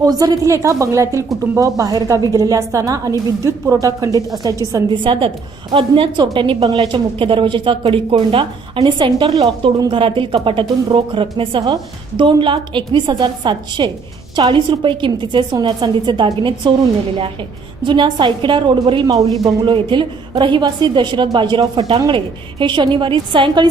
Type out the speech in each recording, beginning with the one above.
ओझर येथील एका बंगल्यातील कुटुंब बाहेरगावी गेलेले असताना आणि विद्युत पुरवठा खंडित असल्याची संधी साधत अज्ञात चोरट्यांनी बंगल्याच्या मुख्य दरवाजाचा कडी कोंडा आणि सेंटर लॉक तोडून घरातील कपाटातून रोख रकमेसह दोन लाख एकवीस हजार सातशे चाळीस रुपये किमतीचे सोन्या चांदीचे दागिने चोरून नेलेले आहे. जुन्या सायकिडा रोडवरील माऊली बंगलो येथील रहिवासी दशरथ बाजीराव फटांगडे हे शनिवारी सायंकाळी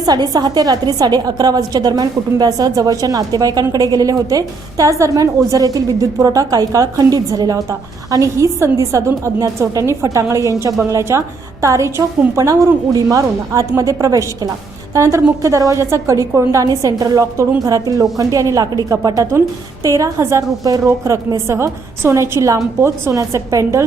साडेसहा ते रात्री साडे अकरा वाजेच्या दरम्यान कुटुंबियासह जवळच्या नातेवाईकांकडे गेलेले होते. त्याच दरम्यान ओझर येथील विद्युत पुरवठा काही काळ खंडित झालेला होता आणि हीच संधी साधून अज्ञात चोरट्यांनी फटांगळे यांच्या बंगल्याच्या तारेच्या कुंपणावरून उडी मारून आतमध्ये प्रवेश केला. त्यानंतर मुख्य दरवाजाचा कडीकोंडा आणि सेंटर लॉक तोडून घरातील लोखंडी आणि लाकडी कपाटातून तेरा हजार रुपये रोख रकमेसह सोन्याची लांब पोत सोन्याचे पेंडल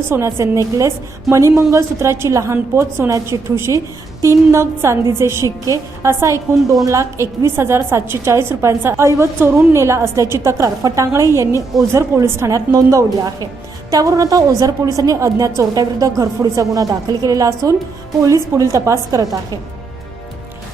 सोन्याचे नेकलेस मणिमंगलसूत्राची लहान पोत सोन्याची ठुशी तीन नग चांदीचे शिक्के असा एकूण दोन लाख एकवीस हजार सातशे चाळीस रुपयांचा ऐवज चोरून नेला असल्याची तक्रार फटांगळे यांनी ओझर पोलीस ठाण्यात नोंदवली आहे. त्यावरून आता ओझर पोलिसांनी अज्ञात चोरट्याविरुद्ध घरफोडीचा गुन्हा दाखल केलेला असून पोलीस पुढील तपास करत आहे.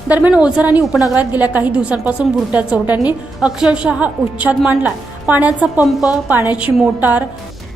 दरम्यान ओझर आणि उपनगरात गेल्या काही दिवसांपासून बुरट्या चोरट्यांनी अक्षरशः उच्छाद मांडलाय. पाण्याचा पंप पाण्याची मोटार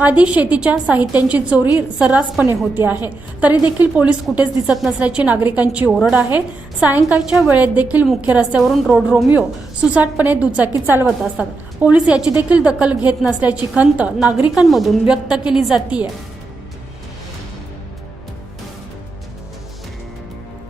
आदी शेतीच्या साहित्यांची चोरी सर्रासपणे होती आहे. तरी देखील पोलीस कुठेच दिसत नसल्याची नागरिकांची ओरड आहे. सायंकाळच्या वेळेत देखील मुख्य रस्त्यावरून रोड रोमिओ सुसाटपणे दुचाकी चालवत असतात. पोलीस याची देखील दखल घेत नसल्याची खंत नागरिकांमधून व्यक्त केली जातीये.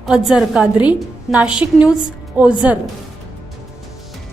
अझर कादरी नाशिक न्यूज ओझर.